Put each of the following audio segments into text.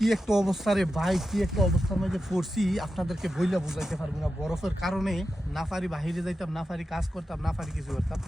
কি একটা অবস্থা রে ভাই, কি একটা অবস্থার মধ্যে পড়ছি, আপনাদেরকে বইলা বুঝাইতে পারব না। বরফের কারণে না পারি বাহিরে যাইতাম না পারি কাজ করতাম না পারি কিছু করতাম।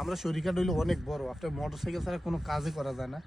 আমরা শরীরটা হইল অনেক বড়, আপনার মোটর সাইকেল ছাড়া কোনো কাজই করা যায় না।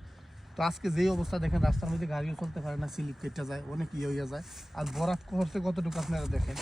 তো আজকে যেই অবস্থা, দেখেন রাস্তার মধ্যে গাড়িও চলতে পারে না, স্লিপ কেটে যায়, অনেক ইয়ে হইয়া যায়। আর বরাত করছে কতটুকু আপনারা দেখেন?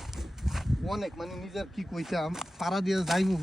অনেক মানে নিজের কি কইতাম, পাড়া দিয়ে যাইমু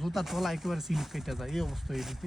জুতার তলা একেবারে স্লিপ কেটে যায়, এই অবস্থা হয়ে দিতে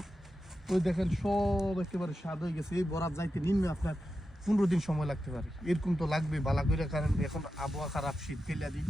ওই দেখেন সব একেবারে স্বাদ হয়ে গেছে, এই বরাত যাইতে নিম্নে আপনার পনেরো দিন সময় লাগতে পারে। এরকম তো লাগবে, বালা করে কারণ এখন আবহাওয়া খারাপ, শীত কেলে দিই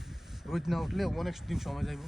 রোদ না উঠলে অনেক দিন সময় যাইব।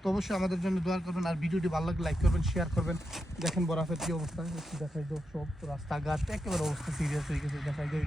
তো অবশ্যই আমাদের জন্য দোয়া করবেন, আর ভিডিওটি ভালো লাগলে লাইক করবেন শেয়ার করবেন। দেখেন বরফের কী অবস্থা, একটু দেখাই দাও, সব রাস্তাঘাট একেবারে অবস্থা সিরিয়াস হয়ে গেছে, দেখাই দাও।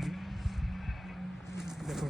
দেখো,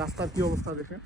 রাস্তার কী অবস্থা দেখেন।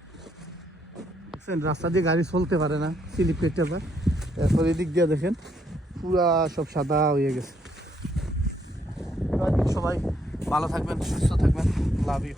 দেখছেন, রাস্তা দিয়ে গাড়ি চলতে পারে না, স্লিপ কেটে যায় তারপর এদিক দিয়ে দেখেন, পুরা সব সাদা হয়ে গেছে। সবাই ভালো থাকবেন, সুস্থ থাকবেন লাভ ইউ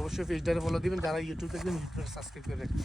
অবশ্যই ফেসডারে ফলো দিবেন, যারা ইউটিউব দেখবেন ইউটিউবে সাবস্ক্রাইব করে রাখবেন।